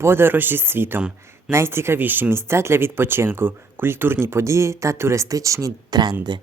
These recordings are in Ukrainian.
Подорожі світом. Найцікавіші місця для відпочинку, культурні події та туристичні тренди.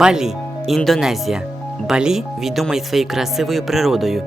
Балі, Індонезія. Балі відомий своєю красивою природою,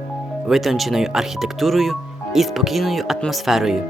витонченою архітектурою і спокійною атмосферою.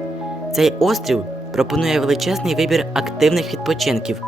Цей острів пропонує величезний вибір активних відпочинків,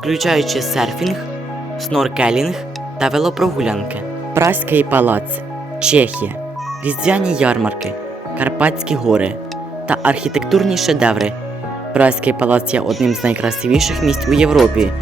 включаючи серфінг, сноркелінг та велопрогулянки. Праський палац, Чехія, різдвяні ярмарки, Карпатські гори та архітектурні шедеври. Праський палац є одним з найкрасивіших місць у Європі.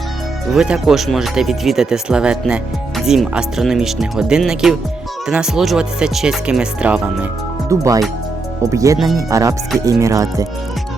Ви також можете відвідати славетне дім астрономічних годинників та насолоджуватися чеськими стравами. Дубай, Об'єднані Арабські Емірати,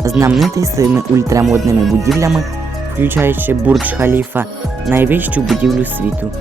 знаменитий своїми ультрамодними будівлями, включаючи Бурдж Халіфа, найвищу будівлю світу.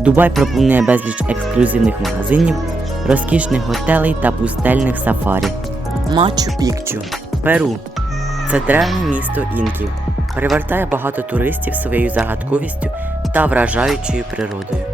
Дубай пропонує безліч ексклюзивних магазинів, розкішних готелей та пустельних сафарі. Мачу Пікчу, Перу. Це древнє місто інків. Привертає багато туристів своєю загадковістю та вражаючою природою.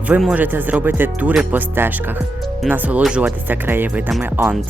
Ви можете зробити тури по стежках, насолоджуватися краєвидами Анд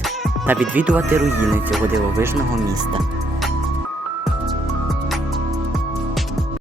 та відвідувати руїни цього дивовижного міста.